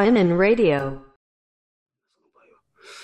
Seinen Radio.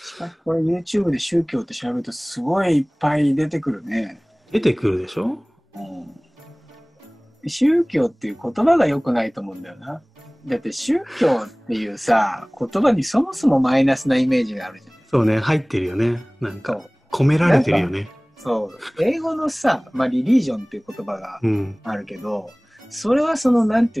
しかしこれ YouTube で宗教って調べるとすごいいっぱい出てくるね。出てくるでしょ？うん、宗教っていう言葉が良くないと思うんだよな。だって宗教っていうさ、言葉にそもそもマイナスなイメージがあるじゃん。そうね、入ってるよね。なんか。込められてるよね。そう。英語のさ、まあリリージョンっていう言葉がうん。あるけど、それはそのなんて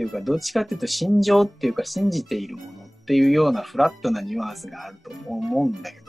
いうか、どっちかっていうと心情っていうか信じているものっていうようなフラットなニュアンスがあると思うんだけど、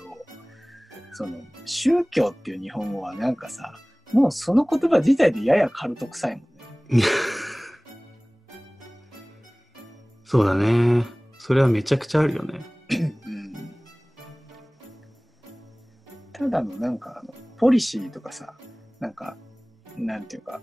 その宗教っていう日本語はなんかさ、もうその言葉自体でややカルト臭いもんね。そうだね。それはめちゃくちゃあるよね。うんただのなんかあのポリシーとかさなんかなんていうか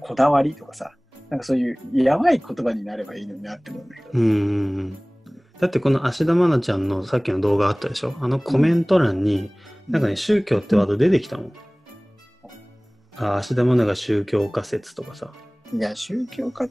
こだわりとかさなんかそういうやばい言葉になればいいのになって思うんだけど、うんうんうん。だってこの芦田愛菜ちゃんのさっきの動画あったでしょ？あのコメント欄に、なんかね、宗教ってワード出てきたもん。あ、芦田愛菜が宗教仮説とかさ。いや宗教家う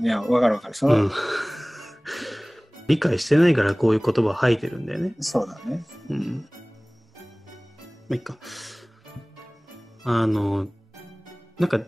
んいやわかるわかるその、うん。理解してないからこういう言葉を吐いてるんだよね。そうだねうん。まあ、いいか。あの、なんか、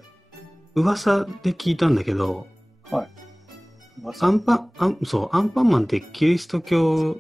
噂で聞いたんだけど、はいアンパン、アンそう、アンパンマンってキリスト教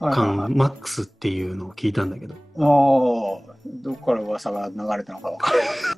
感はいマックスっていうのを聞いたんだけど、ああどこから噂が流れたのかわか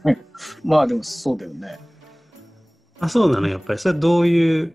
る まあでもそうだよねあ、そうなの、やっぱり。それはどういう、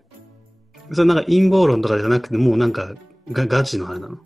それなんか陰謀論とかじゃなくて、もうなんかがガチのあれなの？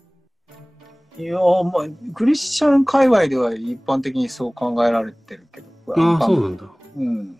いやーまあクリスチャン界隈では一般的にそう考えられてるけどああ、そうなんだ。うん、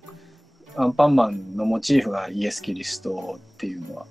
アンパンマンのモチーフがイエス・キリストっていうのは。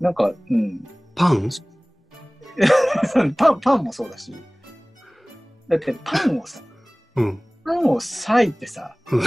なんかうん。パン？パンパンもそうだし。だってパンをさうん。パンを裂いてさうん。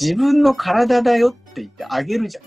自分の体だよって言ってあげるじゃん。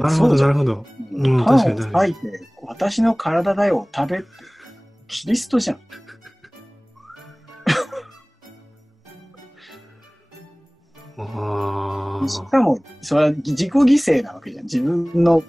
なるほど、なん。るほど。うん。パンを裂いて私の体だよ食べってキリストじゃんしかもそれは自己犠牲なわけじゃん自分の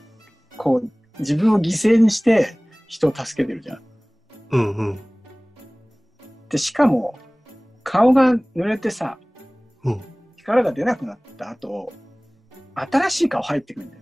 こう自分を犠牲にして人を助けてるじゃんうんうん。でしかも顔が濡れてさうん。力が出なくなった後新しい顔入ってくるんだよ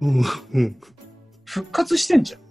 うん。うん。復活してんじゃん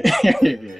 いやいやいや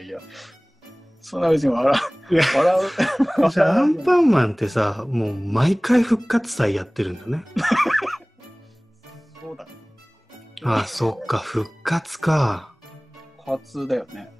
そんな別に笑いうや笑うじゃあ、アンパンマンってさ、もう毎回復活祭やってるんだね。そうだねああ、そっか、復活か。復活だよね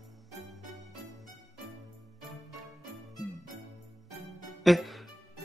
うん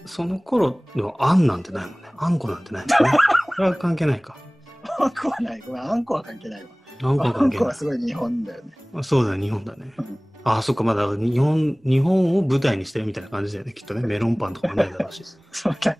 その頃のあんなんてないもんね。あんこなんてないもんね。それは関係ないか。あんこはないごめんあんこは関係ないわあんこはあん関係ないこはすごい日本だよねあ。そうだ、日本だねうん。ああ、そっか、まだ日本、日本を舞台にしてるみたいな感じだよね、きっとね。メロンパンとかもないだろうし。そうだね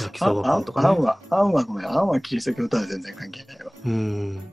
焼きそばパンとああかね。んはあんはごめんあんはキリスト教とは全然関係ないわうん。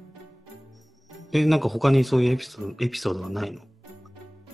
え、なんか他にそういうエピソード、エピソードはないの？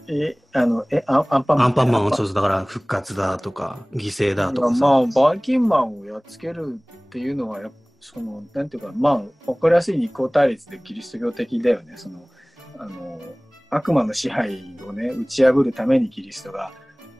えあのえアンパンマンアンパンマンはそそうそう、だから復活だとか、犠牲だとかさ。まあバイキンマンをやっつけるっていうのはやそのなんていうかまあ分かりやすい二項対立でキリスト教的だよねそのあの悪魔の支配をね打ち破るためにキリストが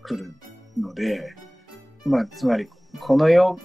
来るのでまあつまりこの世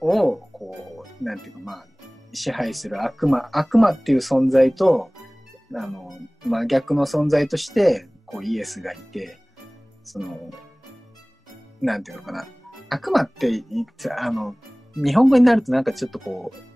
をこうなんていうかまあ支配する悪魔悪魔っていう存在とあの真逆の存在としてこうイエスがいてそのなんていうのかな。悪魔ってあの日本語になるとなんかちょっとこう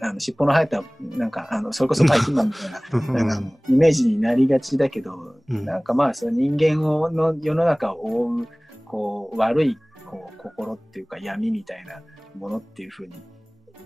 あの尻尾の生えたなんかあのそれこそバイキンマンみたいな うんなんかイメージになりがちだけど、うんなんかまあその人間をの世の中を覆うこう悪いこう心っていうか闇みたいなものっていうふうに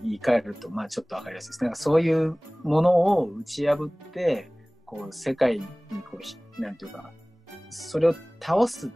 言い換えるとまあちょっとわかりやすいです。なんかそういうものを打ち破ってこう世界にこうひなんていうかそれを倒す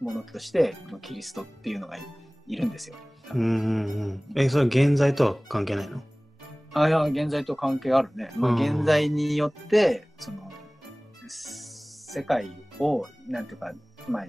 ものとしてまあキリストっていうのがいいるんですよ。うんうんうん。え、それは現在とは関係ないの？あいや現在と関係あるね。まあ、うん現在によってその世界をなんていうかまあ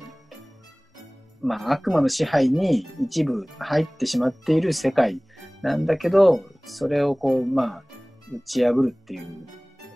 まあ、悪魔の支配に一部入ってしまっている世界なんだけど、それをこう、まあ、打ち破るっていう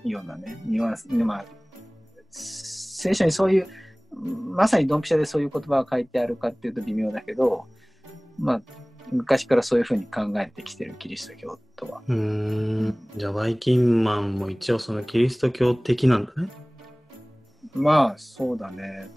ようなね、ニュアンス、まあ、聖書にそういう、まさにドンピシャでそういう言葉が書いてあるかっていうと微妙だけど、まあ、昔からそういうふうに考えてきてるキリスト教とは。うーん。じゃあ、バイキンマンも一応そのキリスト教的なんだね。まあ、そうだね。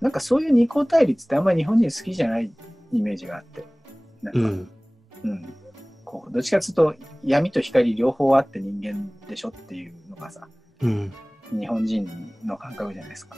なんかそういう二項対立ってあんまり日本人好きじゃないイメージがあって。なんか、うん。うん。こう、どっちかというと闇と光両方あって人間でしょっていうのがさ、うん。日本人の感覚じゃないですか。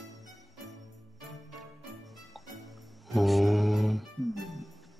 うん。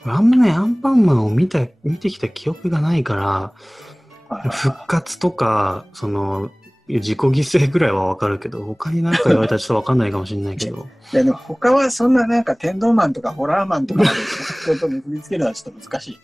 俺あんまね、アンパンマンを見た、見てきた記憶がないから、はい復活とか、その、自己犠牲ぐらいはわかるけど、他に何か言われたらちょっとわかんないかもしれないけど。でも他はそんななんか天道マンとかホラーマンとかまでちょっと結びつけるのはちょっと難しい。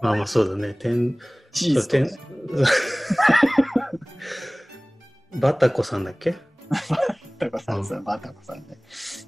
まあまあそうだね。天、チーズね天 バタコさんだっけ？バ タコさんさ、バタコさんね。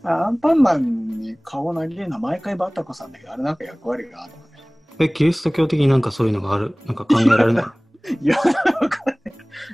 あアンパンマンに顔投げるのは毎回バタコさんだけど、あれなんか役割があるのね。え、キリスト教的になんかそういうのがある？なんか考えられない？いや、わかんない。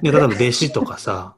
いや、例えば弟子とかさ、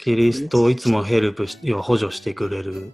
キリストをいつもヘルプし、要は補助してくれる。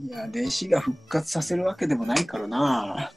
いや、弟子が復活させるわけでもないからな。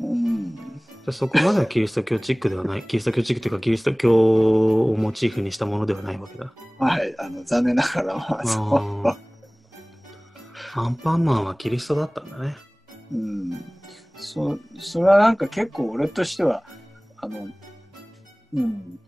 うん。そこまではキリスト教チックではない。キリスト教チックというか、キリスト教をモチーフにしたものではないわけだ。はい、あの、残念ながら、まあ、あそう。ーアンパンマンはキリストだったんだね。うん。そ、それはなんか結構俺としては、あの、うん。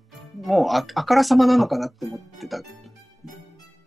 もうあ、あからさまなのかなって思ってた。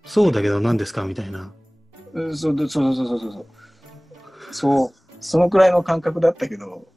そうだけど何ですかみたいな。うん、そうそうそうそうそうそう。そう、そのくらいの感覚だったけど、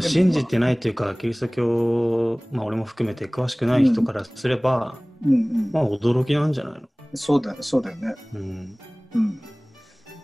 でも信じてないというか、キリスト教、まあ俺も含めて詳しくない人からすれば、うんうん。まあ驚きなんじゃないの？そうだ、そうだよね。うん。うん。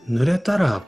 濡れたら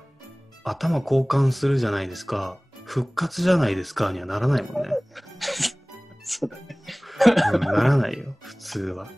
頭交換するじゃないですか。復活じゃないですかにはならないもんね。そうだね。うんならないよ、普通は。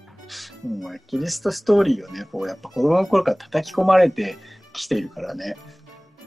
うん、キリストストーリーをね、こうやっぱ子供の頃から叩き込まれてきているからね、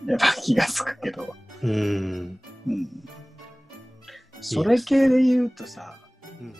やっぱ気がつくけど。うん。うん。それ系で言うとさ、うんうん。